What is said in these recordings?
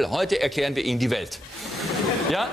simpel. Heute erklären wir Ihnen die Welt. Ja?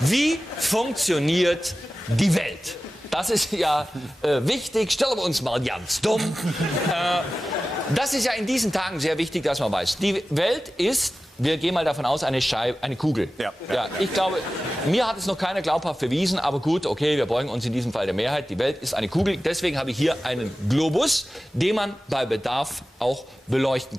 Wie funktioniert die Welt? Das ist ja äh, wichtig. Stellen wir uns mal ganz dumm. Äh, das ist ja in diesen Tagen sehr wichtig, dass man weiß. Die Welt ist, wir gehen mal davon aus, eine Scheibe, eine Kugel. Ja. ja. Ich glaube, mir hat es noch keiner glaubhaft verwiesen, aber gut, okay, wir beugen uns in diesem Fall der Mehrheit. Die Welt ist eine Kugel. Deswegen habe ich hier einen Globus, den man bei Bedarf auch beleuchten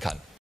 kann.